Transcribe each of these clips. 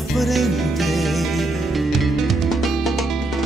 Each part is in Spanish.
frente.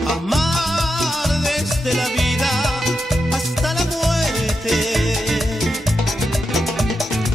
Amar desde la vida hasta la muerte.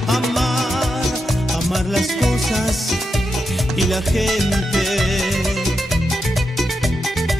Amar, amar las cosas y la gente.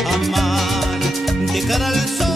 Amar de cara al sol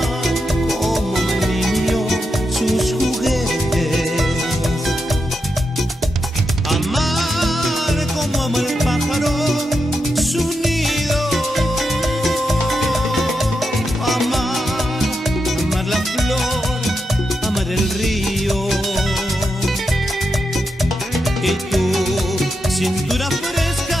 Y tu cintura fresca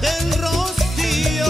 del rocío.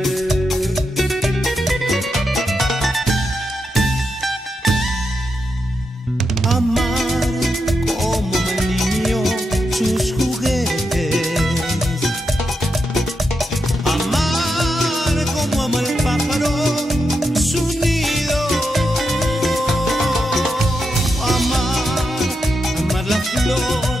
Flor,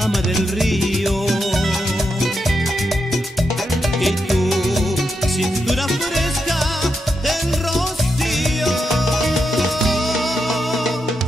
amar el río. Y tu cintura fresca del rocío.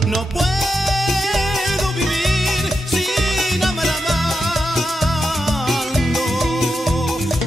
No puedo vivir sin amar amando.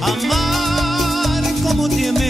Amar como amé